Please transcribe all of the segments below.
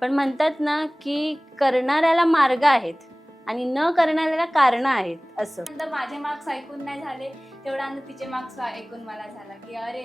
पण म्हणतात ना की करणाऱ्याला मार्ग आहेत आणि न करणाऱ्याला कारण आहेत असं. नंतर माझे मार्क्स ऐकून नाही झाले. तेवढा तिचे मार्क्स ऐकून मला झाला की अरे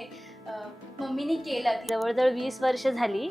मम्मीनी केलं जवळजवळ वीस वर्ष झाली.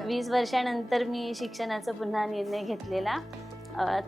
वीस वर्षानंतर मी शिक्षणाचा पुन्हा निर्णय घेतलेला.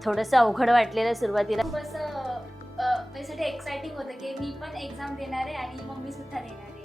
थोडंसं अवघड वाटलेलं सुरुवातीला. खूप असं एक्साइटिंग होतं की मी पण एक्झाम देणार आहे आणि मम्मी सुद्धा देणार आहे.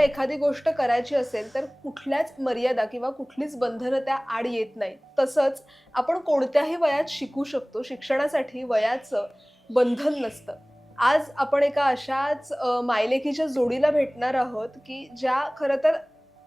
एखादी गोष्ट करायची असेल तर कुठल्याच मर्यादा किंवा कुठलीच बंधनं त्या आड येत नाही तसंच आपण कोणत्याही वयात शिकू शकतो. शिक्षणासाठी वयाचं बंधन नसतं. आज आपण एका अशाच मायलेखीच्या मायलेकीच्या जोडीला भेटणार आहोत की ज्या खरं तर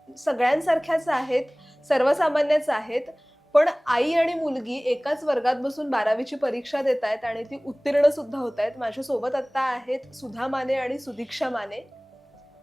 सगळ्यांसारख्याच आहेत सर्वसामान्यच आहेत पण आई आणि मुलगी एकाच वर्गात बसून बारावीची परीक्षा देत आहेत आणि ती उत्तीर्ण सुद्धा होत आहेत माझ्यासोबत आता आहेत सुधा माने आणि सुदीक्षा माने.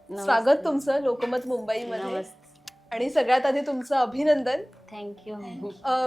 स्वागत तुमचं लोकमत मुंबईमध्ये. नमस्ते. आणि सगळ्यात आधी तुमचं अभिनंदन. थँक्यू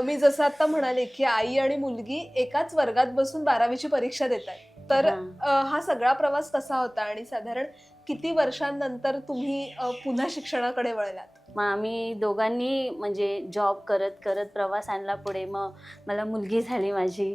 मी जसं आता म्हणाले की आई आणि मुलगी एकाच वर्गात बसून बारावीची परीक्षा देत आहेत. तर हा. सगळा प्रवास कसा होता आणि साधारण किती वर्षांनंतर तुम्ही पुन्हा शिक्षणाकडे वळलात? मग आम्ही दोघांनी म्हणजे जॉब करत करत प्रवास आणला पुढे. मग मला मुलगी झाली माझी.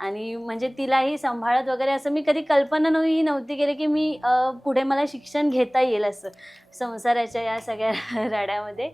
आणि म्हणजे तिलाही सांभाळत वगैरे असं मी कधी कल्पना नव्हती नव्हती केली की मी पुढे मला शिक्षण घेता येईल असं संसाराच्या या सगळ्या राड्यामध्ये.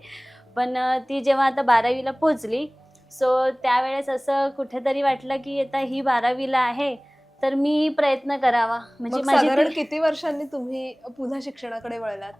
पण ती जेव्हा आता बारावीला पोचली सो त्यावेळेस असं कुठेतरी वाटलं की आता ही बारावीला आहे तर मी प्रयत्न करावा. म्हणजे माझी किती वर्षांनी तुम्ही पुन्हा शिक्षणाकडे वळलात?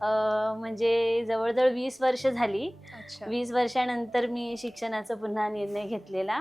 म्हणजे जवळजवळ वीस वर्ष झाली. वीस वर्षानंतर मी शिक्षणाचा पुन्हा निर्णय घेतलेला.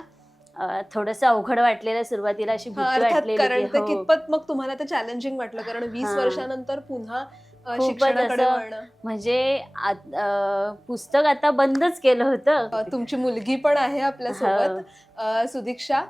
थोडंसं अवघड वाटलेलं सुरुवातीला अशी हा, भीती अर्थात वाटलेली कारण ते हो, कितपत मग तुम्हाला ते चॅलेंजिंग वाटलं कारण वीस हा. वर्षानंतर पुन्हा अं, खूपच शिक्षणाकडे असं- वळणं. म्हणजे आत- अं, पुस्तक आता बंदच केलं होतं. अं, तुमची मुलगी पण आहे आपल्यासोबत. अं, सुदीक्षा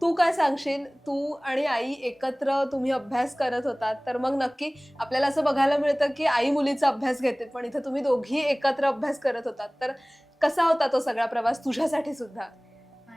तू काय सांगशील? तू आणि आई एकत्र तुम्ही अभ्यास करत होतात तर मग नक्की आपल्याला असं बघायला मिळतं की आई मुलीचा अभ्यास घेते पण इथे तुम्ही दोघी एकत्र अभ्यास करत होतात. तर कसा होता तो सगळा प्रवास तुझ्यासाठी सुद्धा?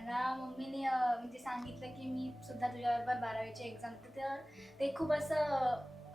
मला मम्मीने म्हणजे सांगितलं की मी सुद्धा तुझ्याबरोबर बारावीची एक्झाम तर ते खूप असं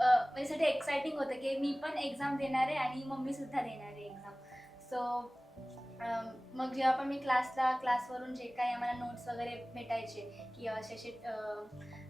माझ्यासाठी एक्साइटिंग होतं की मी पण एक्झाम देणार आहे आणि मम्मी सुद्धा देणार आहे एक्झाम सो मग जेव्हा पण मी क्लासला क्लासवरून जे काही आम्हाला नोट्स वगैरे भेटायचे की असे असे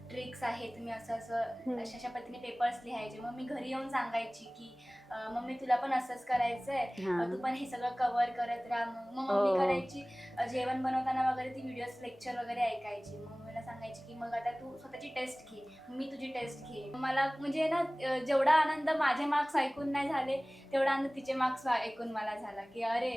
ट्रिक्स आहेत तुम्ही असं असं. अशा अशा पद्धतीने पेपर्स लिहायचे मग मी घरी येऊन सांगायची की मम्मी तुला पण असंच करायचं आहे हा. तू पण हे सगळं कव्हर करत राहा मग मग हो. मम्मी करायची जेवण बनवताना वगैरे ती व्हिडिओज लेक्चर वगैरे ऐकायची मग मला सांगायची की मग आता तू स्वतःची टेस्ट घे मी तुझी टेस्ट घे मला म्हणजे ना जेवढा आनंद माझे मार्क्स ऐकून नाही झाले तेवढा आनंद तिचे मार्क्स ऐकून मला झाला की अरे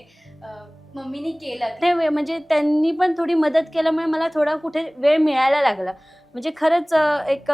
मम्मीनी केलं वे- म्हणजे त्यांनी पण थोडी मदत केल्यामुळे मला थोडा कुठे वेळ मिळायला लागला म्हणजे खरंच एक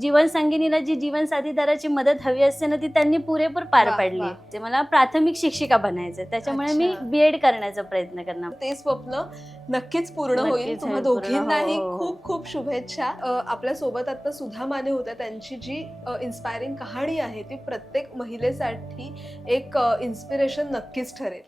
जीवनसंगिनीला जी जीवनसाथीदाराची मदत हवी असते ना ती त्यांनी पुरेपूर पार पाडली. ते मला प्राथमिक शिक्षिका बनायचं त्याच्यामुळे मी. बी एड करण्याचा प्रयत्न करणार ते स्वप्न नक्कीच पूर्ण होईल होईल तुम्हा पूर्ण. दोघींनाही हो, हो. खूप खूप शुभेच्छा. आपल्यासोबत आता सुधा माने होत्या. त्यांची जी इन्स्पायरिंग कहाणी आहे ती प्रत्येक महिलेसाठी एक इन्स्पिरेशन नक्कीच ठरेल.